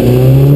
Amen.